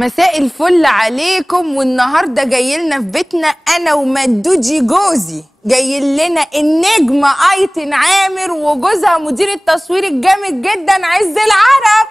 مساء الفل عليكم والنهارده جاي لنا في بيتنا أنا ومدوجي جوزي. جاي لنا النجمة أيتن عامر وجوزها مدير التصوير الجامد جدا عز العرب.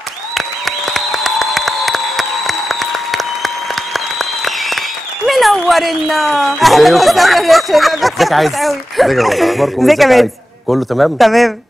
منورنا أهلا؟ وسهلا يا شباب. ازيك عايز ازيك يا اخباركم؟ ازيك؟ كله تمام؟ تمام.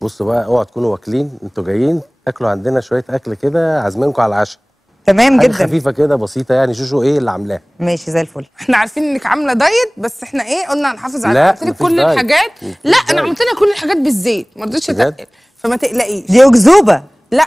بصوا بقى اوعوا تكونوا واكلين أنتوا جايين تاكلوا عندنا شوية أكل كده عازمينكم على العشاء. تمام جدا. خفيفة كده بسيطة يعني شوشو إيه اللي عاملاها. ماشي زي الفل. إحنا عارفين إنك عاملة دايت بس إحنا إيه قلنا هنحافظ على قلت لك كل دايت. الحاجات. لا أنا. عملت لك كل الحاجات بالزيت. ما رضيتش؟ أتقل. فما تقلقيش. دي أكذوبة. لا.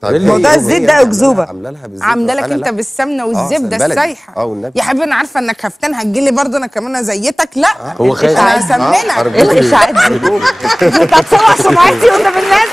طيب موضوع هي- الزيت ده أكذوبة. عاملة لها بالزيت. عاملة لك أنت. بالسمنة آه، والزبده. السايحه آه والنبي. يا حبيبي أنا عارفة إنك هفتان هتجيلي برضه أنا كمان زيتك لا. هو خايف. أنا آه، هسمنك. أرجوك. الإشاعات دي؟ انت هتصور سمعتي قدام الناس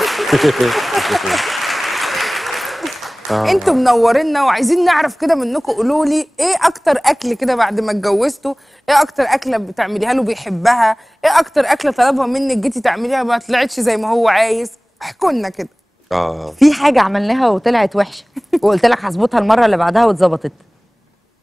أنتوا منورينا وعايزين نعرف كده منكم قولوا لي إيه أكتر اكل كده بعد ما اتجوزتوا؟ إيه أكتر اكلة بتعمليها له بيحبها؟ إيه أكتر اكلة طلبها منك جيتي تعمليها ما طلعتش زي ما هو عايز؟ احكوا لنا كده. آه. في حاجة عملناها وطلعت وحشة وقلت لك هظبطها المرة اللي بعدها واتظبطت.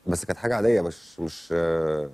بس كانت حاجة عادية مش مش آه،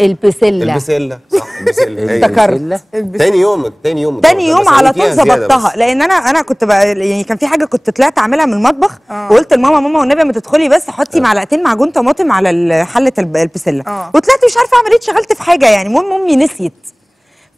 البسلة. البسلة صح البسلة. هي. افتكرت. تاني يوم تاني يوم تاني يوم على طول ظبطتها. لأن أنا أنا كنت بقى يعني كان في حاجة كنت طلعت أعملها من المطبخ وقلت لماما ماما والنبي ما تدخلي بس حطي معلقتين معجون طماطم على حلة الب- البسلة. آه. وطلعت مش عارفة اعمل إيه اتشغلت في حاجة يعني. المهم أمي نسيت.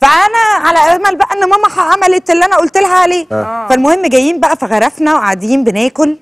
فأنا على أمل بقى إن ماما عملت اللي أنا قلت لها عليه. فالمهم جايين بقى فغرفنا وقاعدين بناكل.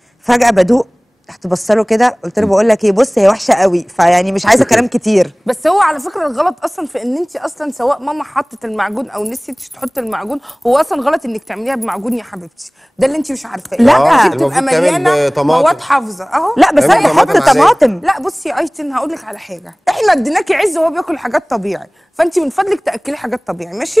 فجأة بدوق. رحت بصله كده قلت له بقول لك إيه بص هي وحشة قوي فيعني مش عايزة كلام كتير. بس هو على فكرة الغلط أصلا في إن انت أصلا سواء ماما حطت المعجون أو نسيتش تحط المعجون هو أصلا غلط إنك تعمليها بمعجون يا حبيبتي. ده اللي انت مش عارفاه. لا. انت المفروض بتبقى مليانة. مواد حافظة. أهو. لا بس أنا بحط طماطم. لا بصي يا أيتن هقول لك على حاجة. إحنا اديناكي عز وهو بياكل حاجات طبيعي. فانت من فضلك تأكلي حاجات طبيعي ماشي؟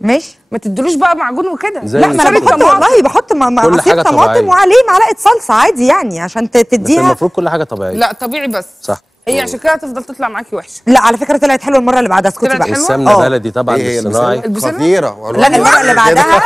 ماشي. ما تدلوش بقى معجون وكده. زي لا ما أنا. بحط والله بحط عصير طماطم. وعليه معلقة صلصة عادي يعني عشان ت- بس المفروض كل حاجة طبيعية. لا طبيعي بس. صح. هي عشان كده هتفضل تطلع معاكي وحشة. لا على فكرة طلعت حلوة المرة اللي بعدها اسكتي بقى؟ السمنة آه. بلدي طبعا بالصناعي البسلة؟ خطيرة. لا المرة اللي بعدها؟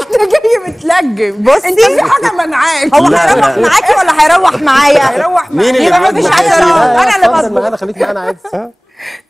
أنت جاي متلجم بصي. أنت في حاجة منعاك هو لا، هيروح لا. معاكي ولا هيروح معايا؟ هيروح مين معاك. اللي مفيش معايا؟ لا، أنا اللي بظبط معانا خليك معانا عادي.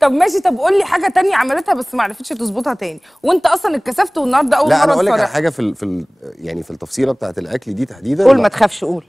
طب ماشي طب قول لي حاجة تانية عملتها بس ما عرفتش تظبطها تاني. وأنت أصلا اتكسفت والنهاردة أول لا مرة أنا أقول لك على. حاجة في ال في ال يعني في التفصيلة بتاعت الأكل دي تحديدا. قول ما تخافش قول.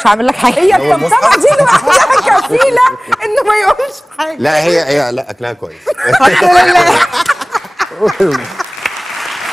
مش هعمل لك حاجة. هي الطبطبه دي لوحدها كفيلة إنه ما يقولش حاجة. لا هي هي لا أكلها كويس. الحمد لله.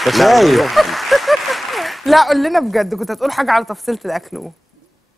شايف. لا قول لنا بجد كنت هتقول حاجة على تفصيلة الأكل قول.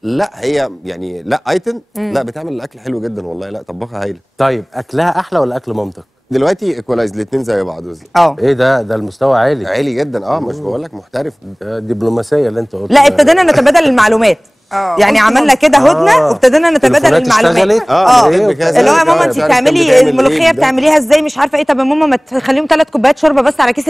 لا هي يعني لا ايتن لا بتعمل الأكل حلو جدا والله. لا طباخها هايلة. طيب أكلها أحلى ولا أكل مامتك؟ دلوقتي equalize الاثنين زي بعض. آه. إيه ده؟ ده المستوى عالي. عالي جدا. آه مش بقول لك محترف. ده دبلوماسية اللي أنت قلت لا ابتدينا نتبادل المعلومات. آه. يعني عملنا كده هدنة آه. وابتدينا نتبادل المعلومات؟ آه. إيه بتحب كذا، اللي هو يا ماما انت بتعملي بتعمل إيه الملوخية ده. بتعمليها إزاي؟ مش عارفة إيه. طب يا ماما ما تخليهم ثلاث كوبايات شوربة بس على كيس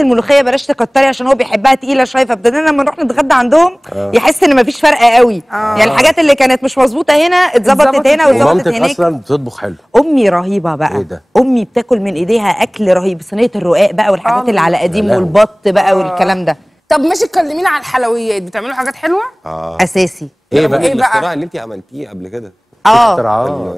الملوخية بلاش تكتري عشان هو بيحبها تقيلة شوية. فابتدينا لما نروح نتغدى عندهم يحس إن مفيش فرق قوي. يعني الحاجات اللي كانت مش مظبوطة هنا اتظبطت اتظبطت هنا. واتظبطت هناك. أصلا بتطبخ حلو. أمي رهيبة بقى. إيه ده؟ أمي بتاكل من إيديها أكل رهيب صينية الرقاق بقى والحاجات اللي على قديم. والبط بقى والكلام ده. طب ماشي كلمينا على الحلويات. بتعملوا حاجات حلوة؟ آه. أساسي. إيه بقى؟ إيه بقى؟ الاختراع اللي انت عملتيه قبل كده. آه.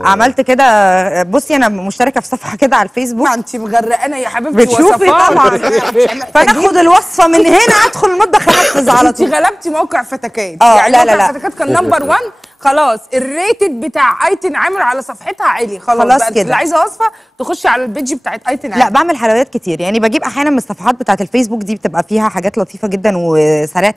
عملت كده. بصي أنا مشتركة في صفحة كده على الفيسبوك. انت مغرقانة يا حبيبتي بتشوفي. طبعا. فناخد الوصفة من هنا أدخل المطبخ أنفذ على انت طول غلبتي موقع فتكات. آه، يعني لا، لا، موقع لا. فتكات كان number 1 خلاص ال rated بتاع ايتن عامر على صفحتها عالي خلاص, خلاص كده. اللي عايزة وصفة تخشي على ال page بتاعت ايتن لا عامر بعمل حلويات كتير. يعني بجيب أحيانا من الصفحات بتاعت الفيسبوك دي بتبقى فيها حاجات لطيفة جدا وسريعة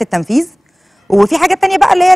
التنفيذ. وفي حاجات تانية بقى اللي هي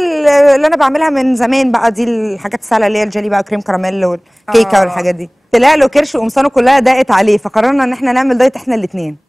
اللي أنا بعملها من زمان بقى دي الحاجات السهلة اللي هي الجيلي بقى كريم كراميل والكيكة آه. والحاجات دي. طلع له كرش وقمصانه كلها ضاقت عليه فقررنا إن إحنا نعمل diet إحنا الاثنين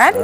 قال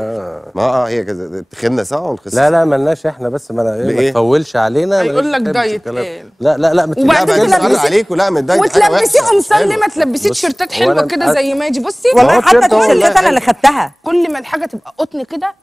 ما آه هي كذا تخنا سوا ونخس لا لا ملناش إحنا بس ما إيه، ما بإيه؟ تفولش علينا. هيقول لك diet. إيه؟ لا لا لا ما وبعدين لا كده. تلبسي- تسأل عليكم لا من ده وتلبسيه قمصان ليه ما تلبسيه تيشيرتات هو حلوة أنا- كده زي ما يجي بصي والله حتى التيشيرتات اللي- أنا اللي خدتها. كل ما الحاجة تبقى قطن كده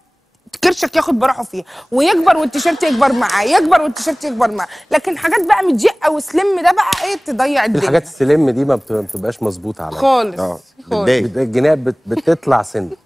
كرشك ياخد براحه فيها. ويكبر والتيشيرت يكبر معاه يكبر والتيشيرت يكبر معاه. لكن حاجات بقى متجقه وسلم ده بقى إيه تضيع الدنيا. الحاجات السلم دي ما بت- ما بتبقاش مظبوطة على خالص آه خالص. الجناب بت- بتطلع سن.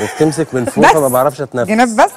وبتمسك من فوق فما بعرفش اتنفس. جناب بس.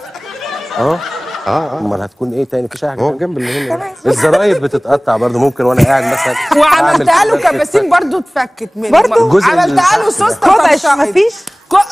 آه؟ آه آه. أمال هتكون إيه تاني؟ مفيش حاجة هو. جنب اللي هنا. الزراير بتتقطع برضه ممكن وأنا قاعد مثلا وعملتها له. كباسين برضو اتفكت منه اللي عملتها له سوسته. كوبش. مفيش؟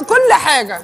كل حاجة.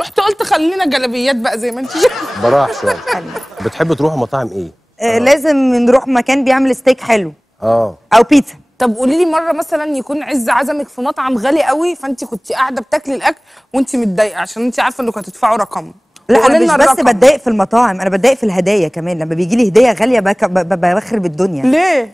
رحت قلت خلينا جلابيات بقى زي ما انت شايفه براح شوية. بتحبوا تروحوا مطاعم إيه؟ آه لازم نروح مكان بيعمل ستيك حلو. آه. أو بيتزا. طب قولي لي مرة مثلا يكون عز عزمك في مطعم غالي قوي فانت كنت قاعدة بتاكلي الأكل وانت متضايقة عشان انت عارفة انكم هتدفعوا رقم. لا أنا مش بس. بتضايق في المطاعم أنا بتضايق في الهدايا كمان. لما بيجي لي هدية غالية بخرب الدنيا. ليه؟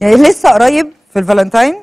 يعني لسه قريب في الفالنتاين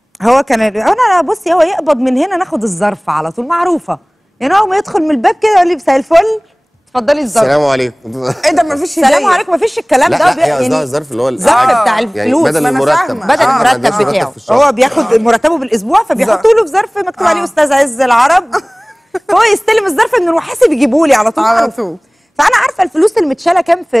هو كان أنا بصي هو يقبض من هنا ناخد الظرف على طول معروفة. يعني اول ما يدخل من الباب كده يقول لي مساء الفل. اتفضلي الظرف. السلام عليكم. إيه ده مفيش هدية. سلام عليكم مفيش الكلام لا ده. لا هي قصدها الظرف اللي هو الظرف. بتاع يعني الفلوس. بدل المرتب. بدل آه، المرتب مرتب بتاعه. هو بياخد مرتبه بالأسبوع فبيحطوا له في ظرف مكتوب عليه آه. أستاذ عز العرب. هو يستلم الظرف من المحاسب يجيبه لي على طول. على. طول. فأنا عارفة الفلوس المتشالة كام في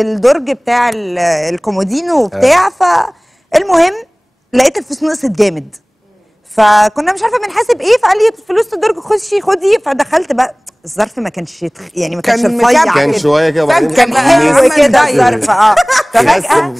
الدرج بتاع ال- الكومودينو وبتاع فالمهم لقيت الفلوس نقصت جامد. فكنا مش عارفة بنحاسب إيه فقال لي فلوس الدرج خشي خدي. فدخلت بقى الظرف ما كانش يتخ... يعني ما كانش كان رفيع. كان كده. شوية كده وبعدين كان حلو كده. الظرف آه ففجأة.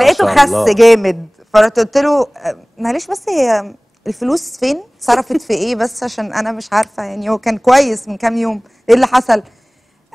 لقيته خس. جامد فرحت قلت له معلش بس هي الفلوس فين صرفت في إيه بس عشان أنا مش عارفة يعني هو كان كويس من كام يوم إيه اللي حصل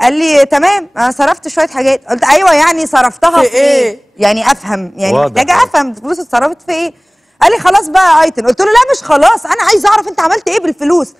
قال لي تمام أنا صرفت شوية حاجات قلت أيوه يعني صرفتها في في, إيه إيه؟ يعني أفهم يعني. محتاجة أفهم الفلوس اتصرفت في إيه قال لي خلاص بقى ايتن قلت له لا مش خلاص أنا عايز أعرف أنت عملت إيه بالفلوس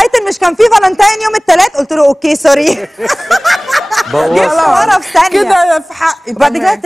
ايتن مش كان في فالنتين يوم الثلاث قلت له okay sorry. جبت ورا في ثانية. كده في حقي وبعد كده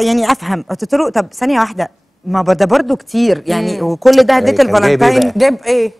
يعني أفهم. قلت له طب ثانية واحدة. ما ده برضه كتير يعني وكل ده جايب إيه الفالنتين. بقى؟ جاب إيه؟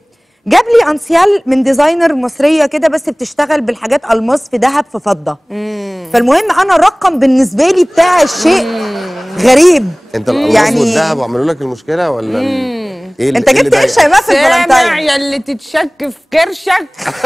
جاب لي أنسيال من ديزاينر مصرية كده بس بتشتغل بالحاجات ألماس في ذهب في فضة. فالمهم أنا الرقم بالنسبة لي بتاع الشيء غريب. أنت الألماس يعني- والذهب وعملوا لك المشكلة ولا؟ إيه اللي- انت إيه جبت إيه ضايقك؟ شيماء في سامع يا اللي تتشك في كرشك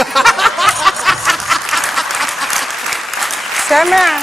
سامع.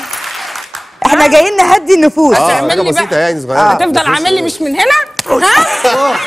إحنا جايين نهدي النفوس. آه هتعمل حاجة لي بسيطة يعني صغيرة. هتفضل عامل لي مش من هنا؟ ها؟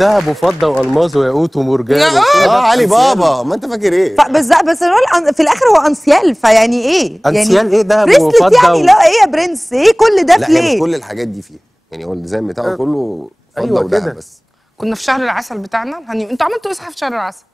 دهب وفضة والماس وياقوت ومرجان يا آه علي. بابا ما أنت فاكر إيه؟ فبالظبط بس هو في الآخر هو أنسيال فيعني إيه؟ يعني إيه؟ دهب bracelet وفضة يعني و- لا إيه يا برنس؟ إيه كل ده لا في ليه؟ كل الحاجات دي فيها يعني هو ال design بتاعه كله فضة أيوة وذهب كده. بس كنا في شهر العسل بتاعنا هني أنتوا عملتوا إيه في شهر العسل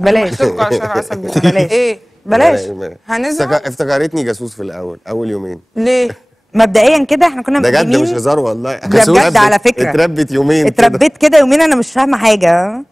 بلاش على شهر العسل بلاش. إيه بلاش. هنزعل؟ افتكر- افتكرتني جاسوس في الأول أول يومين ليه مبدئيا كده إحنا كنا ده جد مش هزار والله ده بجد على فكرة. اتربت يومين. اتربيت كده يومين أنا مش فاهمة حاجة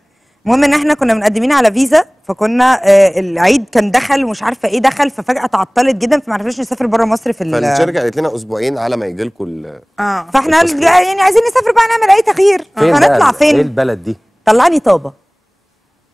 المهم إن إحنا كنا مقدمين على فيزا فكنا آه العيد كان دخل ومش عارفة إيه دخل ففجأة تعطلت جدا فما عرفناش نسافر بره مصر في ال- فالشركه قالت لنا أسبوعين على ما يجي لكم آه. فإحنا. يعني عايزين نسافر بقى نعمل أي تغيير. فين بقى هنطلع ال- إيه فين البلد دي؟ طلعني طابة.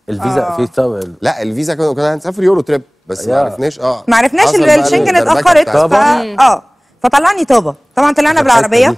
الفيزا في طب لا الفيزا كنا كنا هنسافر Euro trip بس ما. عرفناش آه. ما عرفناش الشنجن اتأخرت. آه. فطلعني طابة. طبعا طلعنا بالعربية.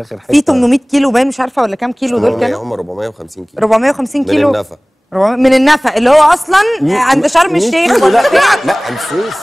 آخر حتة. في 800 كيلو باين مش عارفة ولا كام كيلو دول كانوا؟ هم 450 كيلو. 450 من كيلو. النفق. 400 من النفق اللي هو أصلا عند شرم 100 الشيخ ولا لا عند السويس.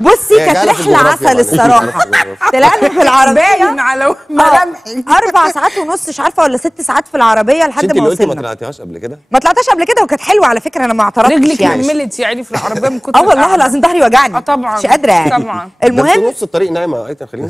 بصي كانت رحلة عسل. الصراحة. طلعنا في العربية. على آه، ملامحي. أربع ساعات ونص مش عارفة ولا ست ساعات في العربية لحد ما قلتي ما وصلنا. طلعتيهاش قبل كده؟ ما طلعتش قبل كده وكانت حلوة على فكرة أنا ما اعترضتش رجلك يعني. كملت يعني في العربية من كتر آه والله. العظيم ظهري وجعني. آه طبعا. مش قادرة يعني. طبعا. المهم نص الطريق نايمة. ايتن خلينا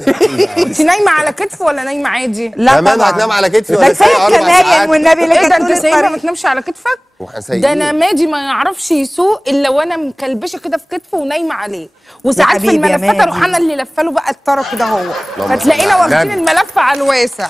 انت نايمة على كتف ولا نايمة عادي؟ لا طبعا. هتنام على كتفي ولا كفاية كمان؟ والنبي اللي كانت انت سايبة ما تنامش على كتفك؟ وهنسيق ده أنا ماجي ما يعرفش يسوق إلا وأنا مكلبشة كده في كتفه ونايمة عليه. وساعات في الملفات. أروح أنا اللي لفه له بقى الطرف كده هو. على واخدين. الملف على الواسع.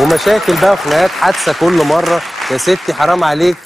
ومشاكل بقى وخناقات حادثة كل مرة. يا ستي حرام عليك.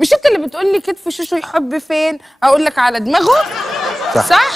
مش أنت اللي بتقول لي كتف شوشو يحب فين؟ أقول لك على دماغه؟ صح. صح؟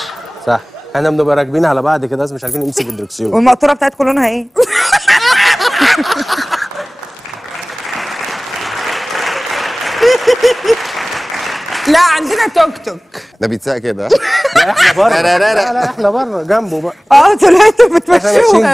صح. إحنا بنبقى راكبين على بعض كده بس مش عارفين نمسك الدركسيون والمقطورة بتاعتكم لونها إيه؟ لا عندنا توك توك. ده بيتساق كده. لا إحنا بره لا، لا، لا. إحنا بره جنبه بقى. آه طلعتوا بتمشوا.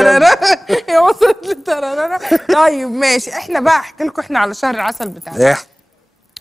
هي وصلت لترارا طيب ماشي. إحنا بقى احكي لكم إحنا على شهر العسل بتاعنا. إحنا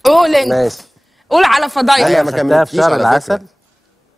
قول انت. ماشي. قول على فضايح ما أنا كملتيش في شهر. العسل؟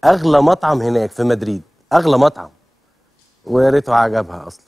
اغلى مطعم هناك في مدريد. اغلى مطعم. ويا ريته عجبها أصلا.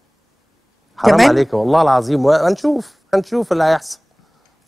حرام؟ عليك والله العظيم. وهنشوف هنشوف اللي هيحصل.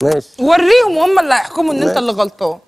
ماشي. وريهم هم اللي هيحكموا إن أنت. اللي غلطان.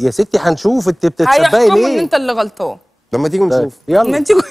يا ستي هنشوف انت بتتشبهي هيحكموا إن ليه أنت اللي غلطان. لما تيجوا طيب، نشوف. ما يلا. انت كنت